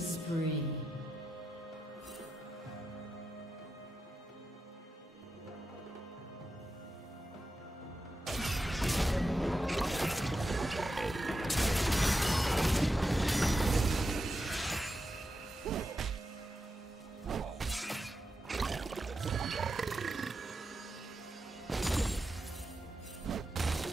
Killing spree.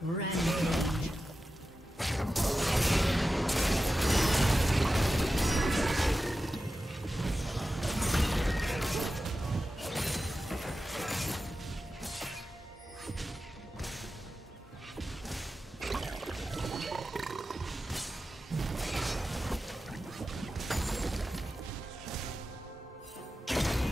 Red.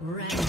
Red.